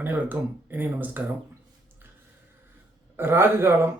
அனைவருக்கும் இனிய நமஸ்காரம். ராகு காலம்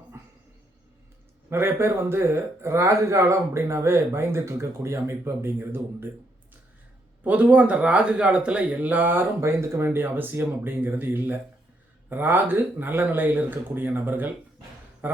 நிறைய பேர் வந்து ராகு காலம் அப்படின்னாவே பயந்துட்டு இருக்கக்கூடிய அமைப்பு அப்படிங்கிறது உண்டு. பொதுவாக அந்த ராகு காலத்தில் எல்லாரும் பயந்துக்க வேண்டிய அவசியம் அப்படிங்கிறது இல்லை. ராகு நல்ல நிலையில் இருக்கக்கூடிய நபர்கள்.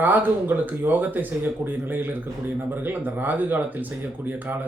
ராகு உங்களுக்கு யோகத்தை செய்யக்கூடிய நிலையில் இருக்கக்கூடிய நபர்கள். அந்த ராகு காலத்தில் செய்யக்கூடிய கால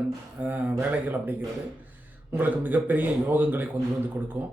வேலைகள் அப்படிங்கிறது உங்களுக்கு மிகப்பெரிய யோகங்களை கொண்டு வந்து கொடுக்கும்.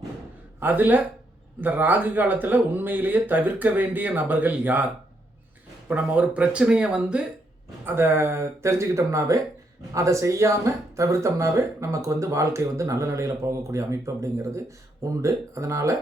அதில் இந்த ராகு காலத்தில் உண்மையிலேயே தவிர்க்க வேண்டிய நபர்கள் யார்? இப்போ நம்ம ஒரு பிரச்சனையை வந்து அதை தெரிஞ்சுக்கிட்டோம்னாவே அதை செய்யாமல் தவிர்த்தோம்னாவே நமக்கு வந்து வாழ்க்கை வந்து நல்ல நிலையில் போகக்கூடிய அமைப்பு அப்படிங்கிறது உண்டு. அதனால்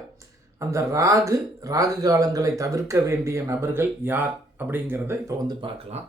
அந்த ராகு ராகு காலங்களை தவிர்க்க வேண்டிய நபர்கள் யார் அப்படிங்கிறத இப்போ வந்து பார்க்கலாம்.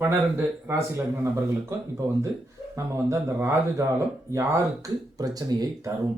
பன்னிரெண்டு ராசி லக்ன நபர்களுக்கும் இப்போ வந்து நம்ம வந்து அந்த ராகு காலம் யாருக்கு பிரச்சனையை தரும்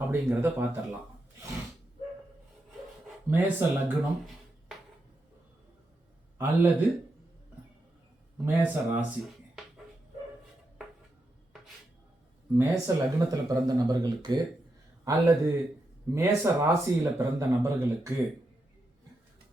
அப்படிங்கிறத பார்த்துடலாம் மேச லக்னம் அல்லது மேச ராசி. மேச லக்னத்தில் பிறந்த நபர்களுக்கு அல்லது மேச ராசியில் பிறந்த நபர்களுக்கு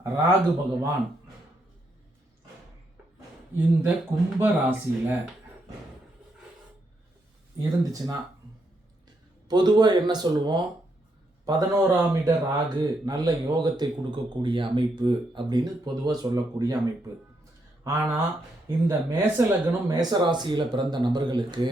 ராகு பகவான் இந்த கும்ப ராசியில் இருந்துச்சுன்னா பொதுவாக என்ன சொல்லுவோம்? பதினோராம் இட ராகு நல்ல யோகத்தை கொடுக்கக்கூடிய அமைப்பு அப்படின்னு பொதுவாக சொல்லக்கூடிய அமைப்பு. ஆனால் இந்த மேச லக்னம் மேச ராசியில் பிறந்த நபர்களுக்கு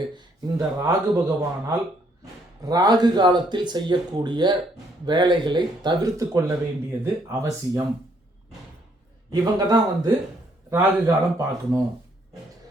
இந்த ராகு பகவானால் ராகு காலத்தில் செய்யக்கூடிய வேலைகளை தவிர்த்து கொள்ள வேண்டியது அவசியம். இவங்க தான் வந்து ராகு காலம் பார்க்கணும்.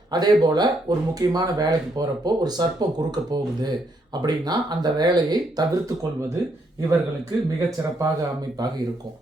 அதே போல் ஒரு முக்கியமான வேலைக்கு போகிறப்போ ஒரு சர்ப்பம் குறுக்க போகுது அப்படின்னா அந்த வேலையை தவிர்த்து கொள்வது இவர்களுக்கு மிகச்சிறப்பாக அமைப்பாக இருக்கும்.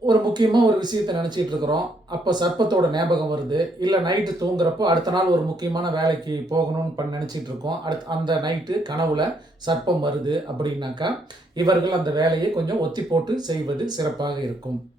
ஒரு முக்கியமாக ஒரு விஷயத்தை நினச்சிட்டு இருக்கிறோம். அப்போ சர்ப்பத்தோட ஞாபகம் வருது. இல்லை நைட்டு தூங்குறப்போ அடுத்த நாள் ஒரு முக்கியமான வேலைக்கு போகணும்னு பண்ண நினச்சிட்டு இருக்கோம். அடுத் அந்த நைட்டு கனவுல சர்ப்பம் வருது அப்படின்னாக்கா இவர்கள் அந்த வேலையை கொஞ்சம் ஒத்தி போட்டு செய்வது சிறப்பாக இருக்கும்.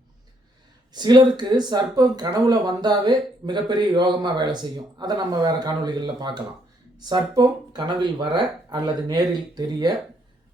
சிலருக்கு சர்ப்பம் கனவுல வந்தாவே மிகப்பெரிய யோகமாக வேலை செய்யும். அதை நம்ம வேற காணொலிகளில் பார்க்கலாம். சர்ப்பம் கனவில் வர அல்லது நேரில் தெரிய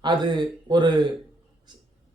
அது ஒரு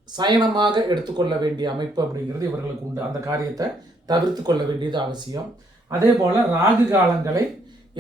சயனமாக எடுத்துக்கொள்ள வேண்டிய அமைப்பு அப்படிங்கிறது இவர்களுக்கு உண்டு. அந்த காரியத்தை தவிர்த்து கொள்ள வேண்டியது அவசியம். அதே போல் ராகு காலங்களை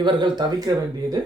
இவர்கள் தவிக்க வேண்டியது.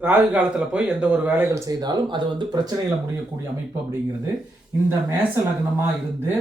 ராகு காலத்தில் போய் எந்த ஒரு வேலைகள் செய்தாலும் அது வந்து பிரச்சனையில் முடியக்கூடிய அமைப்பு அப்படிங்கிறது. இந்த மேச லக்னமாக இருந்து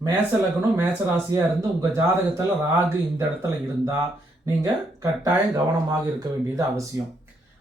மேச லக்னம் மேச ராசியாக இருந்து உங்கள் ஜாதகத்தில் ராகு இந்த இடத்துல இருந்தால் நீங்கள் கட்டாயம் கவனமாக இருக்க வேண்டியது அவசியம்.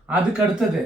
அதுக்கு அடுத்தது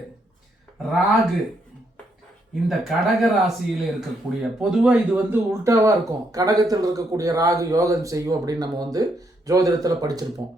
ராகு இந்த கடக ராசியில் இருக்கக்கூடிய பொதுவாக இது வந்து உல்டாவாக இருக்கும். கடகத்தில் இருக்கக்கூடிய ராகு யோகம் செய்யும் அப்படின்னு நம்ம வந்து ஜோதிடத்தில் படிச்சிருப்போம்.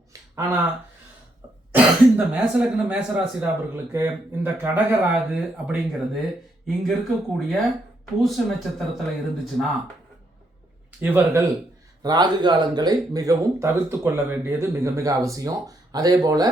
ஆனால் இந்த மேசலக்ன மேசராசி ராபர்களுக்கு இந்த கடக ராகு அப்படிங்கிறது இங்கே இருக்கக்கூடிய பூச நட்சத்திரத்தில் இருந்துச்சுன்னா இவர்கள் ராகு காலங்களை மிகவும் தவிர்த்து கொள்ள வேண்டியது மிக மிக அவசியம். அதே போல்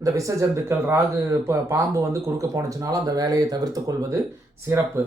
இந்த விஷஜந்துக்கள் ராகு இப்போ பாம்பு வந்து குறுக்க போனுச்சுனாலும் அந்த வேலையை தவிர்த்து கொள்வது சிறப்பு.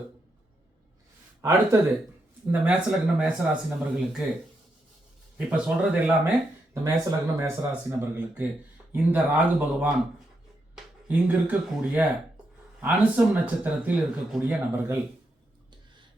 அடுத்தது இந்த மேசலக்ன மேசராசி நபர்களுக்கு. இப்போ சொல்கிறது எல்லாமே இந்த மேசலக்ன மேசராசி நபர்களுக்கு. இந்த ராகு பகவான் இங்கு இருக்கக்கூடிய அனுசம் நட்சத்திரத்தில் இருக்கக்கூடிய நபர்கள்.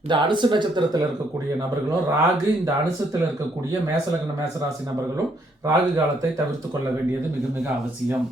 இந்த அனுசு நட்சத்திரத்தில் இருக்கக்கூடிய நபர்களும் ராகு இந்த அனுசத்தில் இருக்கக்கூடிய மேசலக்ன மேசராசி நபர்களும் ராகு காலத்தை தவிர்த்து கொள்ள வேண்டியது மிக மிக அவசியம்.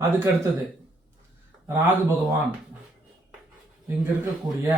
அதுக்கு அடுத்தது ராகு பகவான். இங்கே இருக்கக்கூடிய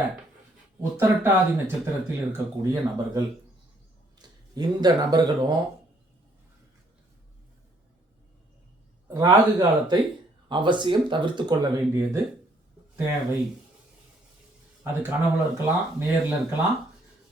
உத்தரட்டாதி நட்சத்திரத்தில் இருக்கக்கூடிய நபர்கள். இந்த நபர்களும் ராகு காலத்தை அவசியம் தவிர்த்து கொள்ள வேண்டியது தேவை. அது கனவுல இருக்கலாம் நேரில் இருக்கலாம்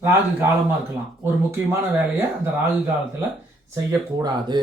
ராகு காலமாக இருக்கலாம். ஒரு முக்கியமான வேலையை அந்த ராகு காலத்தில் செய்யக்கூடாது.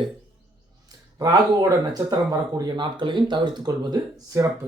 ராகுவோட நட்சத்திரம் வரக்கூடிய நாட்களையும் தவிர்த்து கொள்வது சிறப்பு.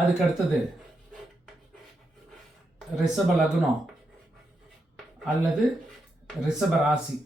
அதுக்கு அடுத்தது ரிஷப லக்னம் அல்லது ரிஷப ராசி.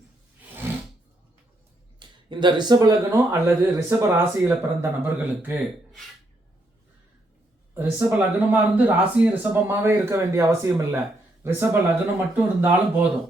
இந்த ரிஷப லக்னம் அல்லது ரிஷப ராசியில் பிறந்த நபர்களுக்கு ரிஷப லக்னமாக இருந்து ராசியும் ரிஷபமாகவே இருக்க வேண்டிய அவசியம் இல்லை. ரிஷப லக்னம் மட்டும் இருந்தாலும் போதும்.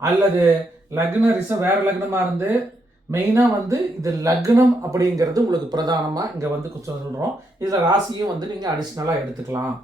அல்லது லக்ன ரிஷ வேற லக்னமாக இருந்து மெயினாக வந்து இது லக்னம் அப்படிங்கிறது உங்களுக்கு பிரதானமாக இங்கே வந்து சொல்கிறோம் இதில் ராசியும் வந்து நீங்கள் அடிஷ்னலாக எடுத்துக்கலாம்.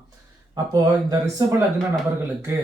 அப்போது இந்த ரிஷப லக்ன நபர்களுக்கு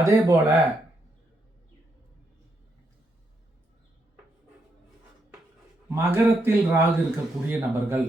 அதே போல் மகரத்தில் ராகு இருக்கக்கூடிய நபர்கள்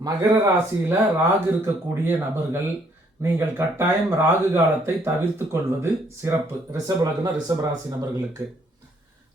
மகர ராசியில் ராகு இருக்கக்கூடிய நபர்கள் நீங்கள் கட்டாயம் ராகு காலத்தை தவிர்த்து கொள்வது சிறப்பு. ரிஷப லக்ன ரிஷப ராசி நபர்களுக்கு.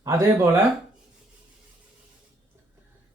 அதே போல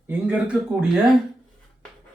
இங்க இருக்கக்கூடிய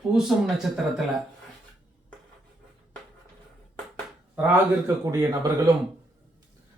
பூசம் நட்சத்திரத்தில் ராகு இருக்கக்கூடிய நபர்களும்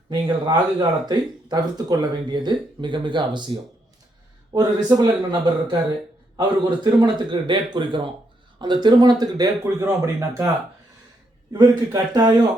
நீங்கள் ராகு காலத்தை தவிர்த்து கொள்ள வேண்டியது மிக மிக அவசியம். ஒரு ரிஷபலக்ன நபர் இருக்காரு. அவருக்கு ஒரு திருமணத்துக்கு டேட் குறிக்கிறோம். அந்த திருமணத்துக்கு டேட் குளிக்கிறோம் அப்படின்னாக்கா இவருக்கு கட்டாயம்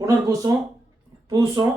புனர்பூசம் பூசம்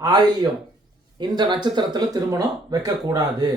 ஆயில்யம் இந்த நட்சத்திரத்தில் திருமணம் வைக்கக்கூடாது.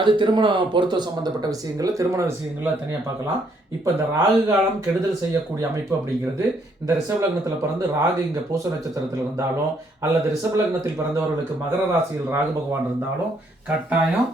அது திருமணம் பொருத்தம் சம்மந்தப்பட்ட விஷயங்கள்ல திருமண விஷயங்கள்ல தனியாக பார்க்கலாம். இப்போ இந்த ராகு காலம் கெடுதல் செய்யக்கூடிய அமைப்பு அப்படிங்கிறது இந்த ரிஷப லக்னத்தில் பிறந்து ராகு இங்கே பூச நட்சத்திரத்தில் இருந்தாலும் அல்லது ரிஷப லக்னத்தில் பிறந்தவர்களுக்கு மகர ராசியில் ராகு பகவான் இருந்தாலும் கட்டாயம்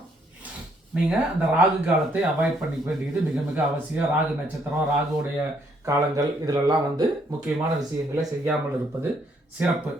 நீங்கள் அந்த ராகு காலத்தை அவாய்ட் பண்ணிக்க வேண்டியது மிக மிக அவசியம். ராகு நட்சத்திரம் ராகுவுடைய காலங்கள் இதிலெல்லாம் வந்து முக்கியமான விஷயங்களை செய்யாமல் இருப்பது சிறப்பு.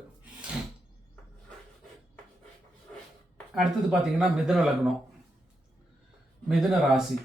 அடுத்தது பார்த்தீங்கன்னா மிதுன லக்னம். மிதுன ராசி.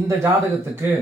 இந்த ஜாதகத்துக்கு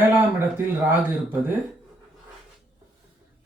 ஏழாம் இடத்தில் ராகு இருப்பது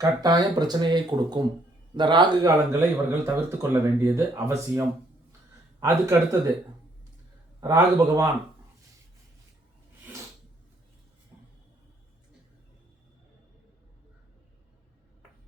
கட்டாய பிரச்சனையை கொடுக்கும். இந்த ராகு காலங்களை இவர்கள் தவிர்த்து கொள்ள வேண்டியது அவசியம். அதுக்கு அடுத்தது ராகு பகவான்.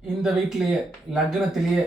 இந்த வீட்டிலேயே லக்னத்திலேயே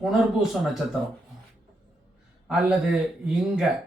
புனர்பூச நட்சத்திரம் அல்லது இங்க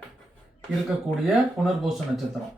இருக்கக்கூடிய புனர்பூச நட்சத்திரம்.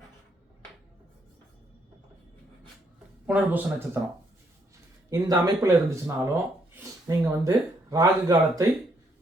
புனர்பூச நட்சத்திரம். இந்த அமைப்பில் இருந்துச்சுனாலும் நீங்கள் வந்து ராகு காலத்தை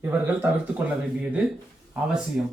இவர்கள் தவிர்த்து கொள்ள வேண்டியது அவசியம்.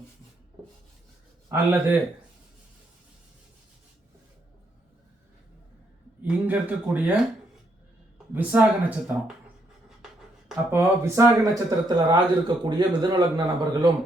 அல்லது இங்க இருக்கக்கூடிய விசாக நட்சத்திரம். அப்போ விசாக நட்சத்திரத்தில் ராகு இருக்கக்கூடிய மிதுனலக்ன நபர்களும்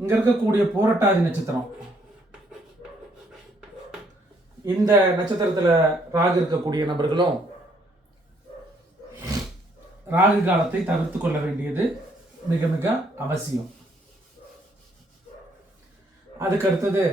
இங்க இருக்கக்கூடிய பூரட்டாதி நட்சத்திரம். இந்த நட்சத்திரத்தில் ராகு இருக்கக்கூடிய நபர்களும் ராகு காலத்தை தவிர்த்து கொள்ள வேண்டியது மிக மிக அவசியம். அதுக்கு அடுத்தது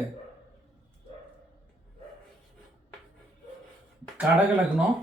கடக லக்னம்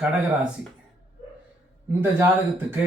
கடகராசி இந்த ஜாதகத்துக்கு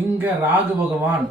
இங்கே ராகு பகவான்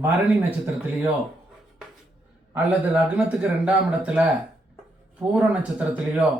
பரணி நட்சத்திரத்திலேயோ அல்லது லக்னத்துக்கு ரெண்டாம் இடத்துல பூர நட்சத்திரத்திலேயோ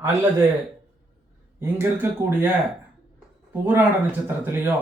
அல்லது இங்கே இருக்கக்கூடிய பூராட நட்சத்திரத்திலேயோ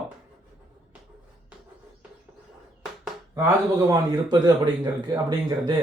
ராகு பகவான் இருப்பது அப்படிங்கிறது அப்படிங்கிறது.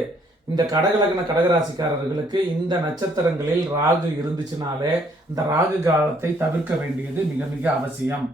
இந்த கடகலக்ன கடகராசிக்காரர்களுக்கு இந்த நட்சத்திரங்களில் ராகு இருந்துச்சுனாலே இந்த ராகு காலத்தை தவிர்க்க வேண்டியது மிக மிக அவசியம்.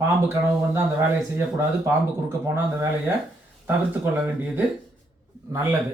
பாம்பு கனவு வந்து அந்த வேலையை செய்யக்கூடாது. பாம்பு குறுக்க போனால் அந்த வேலையை தவிர்த்து கொள்ள வேண்டியது நல்லது.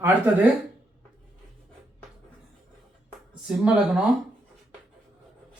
அடுத்தது சிம்ம லக்னம்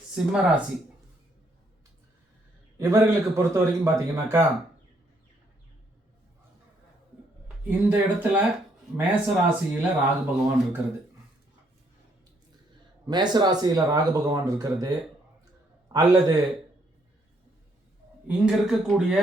சிம்ம ராசி இவர்களுக்கு பொறுத்த வரைக்கும் பார்த்தீங்கன்னாக்கா இந்த இடத்துல மேச ராசியில் ராகு பகவான் இருக்கிறது. மேச ராசியில் ராகு பகவான் இருக்கிறது. அல்லது இங்க இருக்கக்கூடிய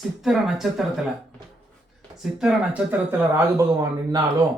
சித்திர நட்சத்திரத்தில் சித்திர நட்சத்திரத்தில் ராகு பகவான் நின்னாலும்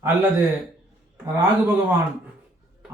அல்லது ராகு பகவான்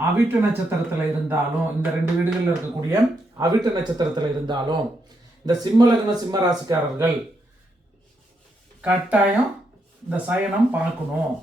அவிட்ட நட்சத்திரத்தில் இருந்தாலும் இந்த ரெண்டு வீடுகளில் இருக்கக்கூடிய அவிட்ட நட்சத்திரத்தில் இருந்தாலும் இந்த சிம்ம லக்ன சிம்ம ராசிக்காரர்கள் கட்டாயம் இந்த சயனம் பார்க்கணும்.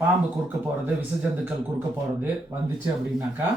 பாம்பு குறுக்க போகிறது விசஜந்துக்கள் குறுக்க போகிறது வந்துச்சு அப்படின்னாக்கா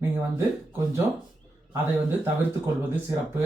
நீங்கள் வந்து கொஞ்சம் அதை வந்து தவிர்த்து கொள்வது சிறப்பு.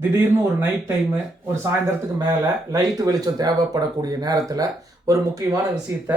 திடீர்னு ஒரு நைட் டைமு ஒரு சாயந்தரத்துக்கு மேலே லைட் வெளிச்சம் தேவைப்படக்கூடிய நேரத்தில் ஒரு முக்கியமான விஷயத்த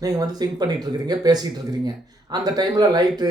நீங்கள் வந்து திங்க் பண்ணிகிட்டு இருக்கிறீங்க பேசிகிட்டு இருக்கிறீங்க. அந்த டைமில் லைட்டு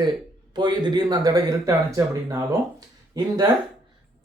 போய் திடீர்னு அந்த இடம் இருட்டானுச்சு அப்படின்னாலும் இந்த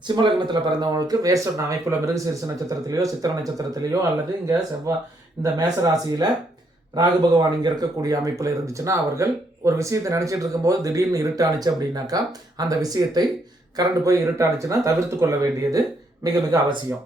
சிம்மலக்னத்தில் பிறந்தவங்களுக்கு வேஸ்ட் அமைப்பில் மிருகசீரிச நட்சத்திரத்திலேயோ சித்திர நட்சத்திரத்திலேயோ அல்லது இங்கே செவ்வாய் இந்த மேசராசியில் ராகு பகவான் இங்கே இருக்கக்கூடிய அமைப்பில் இருந்துச்சுன்னா அவர்கள் ஒரு விஷயத்தை நினச்சிட்டு இருக்கும்போது திடீர்னு இருட்டு அணிச்சு அப்படின்னாக்கா அந்த விஷயத்தை கரண்ட் போய் இருட்டாடுச்சுன்னா தவிர்த்து கொள்ள வேண்டியது மிக மிக அவசியம்.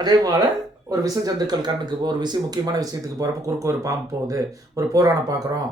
அதே போல் ஒரு விஷ ஜந்துக்கள் கண்ணுக்கு ஒரு விஷயம் முக்கியமான விஷயத்துக்கு போகிறப்ப குறுக்க ஒரு பாம்பு போகுது ஒரு போராணம் பார்க்குறோம்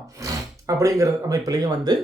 அப்படிங்கிற அமைப்புலையும் வந்து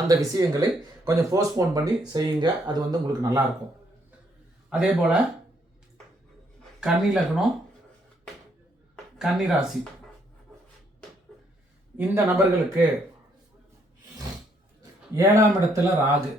அந்த விஷயங்களை கொஞ்சம் போஸ்ட்போன் பண்ணி செய்யுங்க. அது வந்து உங்களுக்கு நல்லாயிருக்கும் அதே போல் கன்னி லக்னம் கன்னி ராசி. இந்த நபர்களுக்கு ஏழாம் இடத்துல ராகு.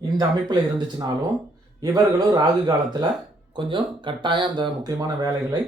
இந்த அமைப்பில் இருந்துச்சுனாலும் இவர்களும் ராகு காலத்தில் கொஞ்சம் கட்டாயம் அந்த முக்கியமான வேலைகளை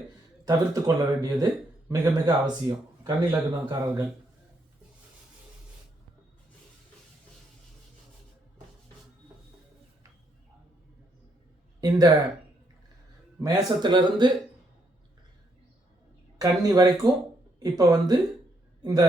தவிர்த்து கொள்ள வேண்டியது மிக மிக அவசியம். கன்னி லக்னக்காரர்கள் இந்த மேசத்திலிருந்து கன்னி வரைக்கும் இப்போ வந்து இந்த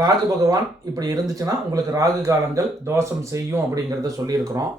ராகு பகவான் இப்படி இருந்துச்சுன்னா உங்களுக்கு ராகு காலங்கள் தோஷம் செய்யும் அப்படிங்கிறத சொல்லியிருக்கிறோம்.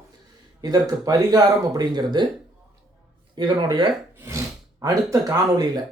இதற்கு பரிகாரம் அப்படிங்கிறது இதனுடைய அடுத்த காணொளியில்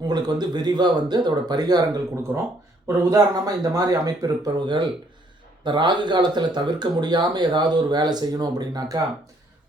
உங்களுக்கு வந்து விரிவாக வந்து அதோட பரிகாரங்கள் கொடுக்குறோம். ஒரு உதாரணமாக இந்த மாதிரி அமைப்பிருப்பவர்கள் இந்த ராகு காலத்தில் தவிர்க்க முடியாமல் ஏதாவது ஒரு வேலை செய்யணும் அப்படின்னாக்கா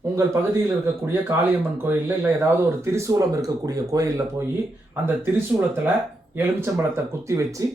உங்கள் பகுதியில் இருக்கக்கூடிய காளியம்மன் கோயிலில் இல்லை ஏதாவது ஒரு திரிசூலம் இருக்கக்கூடிய கோயிலில் போய் அந்த திரிசூலத்தில் எலுமிச்சம்பழத்தை குத்தி வச்சு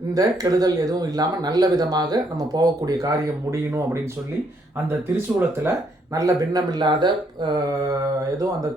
இந்த கெடுதல் எதுவும் இல்லாமல் நல்ல விதமாக நம்ம போகக்கூடிய காரியம் முடியணும் அப்படின்னு சொல்லி அந்த திரிசூலத்தில் நல்ல பின்னமில்லாத இல்லாத எதுவும் அந்த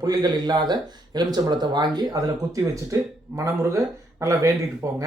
புள்ளிகள் இல்லாத எலுமிச்சம்பழத்தை வாங்கி அதில் குத்தி வச்சுட்டு மனமுருக நல்லா வேண்டிட்டு போங்க.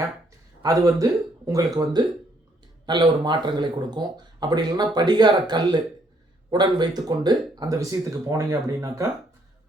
அது வந்து உங்களுக்கு வந்து நல்ல ஒரு மாற்றங்களை கொடுக்கும். அப்படி இல்லைன்னா படிகார கல் உடன் வைத்துக்கொண்டு அந்த விஷயத்துக்கு போனீங்க அப்படின்னாக்கா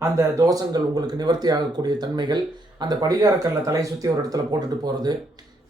அந்த தோஷங்கள் உங்களுக்கு நிவர்த்தி ஆகக்கூடிய தன்மைகள் அந்த படிகார கல்லை தலை சுற்றி ஒரு இடத்துல போட்டுட்டு போகிறது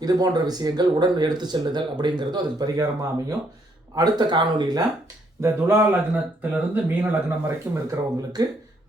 இது போன்ற விஷயங்கள் உடன் எடுத்து செல்லுதல் அப்படிங்கிறது அதுக்கு பரிகாரமாக அமையும். அடுத்த காணொளியில் இந்த துலா லக்னத்திலிருந்து மீன லக்னம் வரைக்கும் இருக்கிறவங்களுக்கு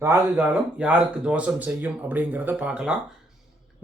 ராகு காலம் யாருக்கு தோஷம் செய்யும் அப்படிங்கிறத பார்க்கலாம்.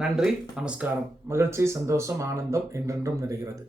நன்றி நமஸ்காரம். மகிழ்ச்சி சந்தோஷம் ஆனந்தம் என்றென்றும் நிறைகிறது.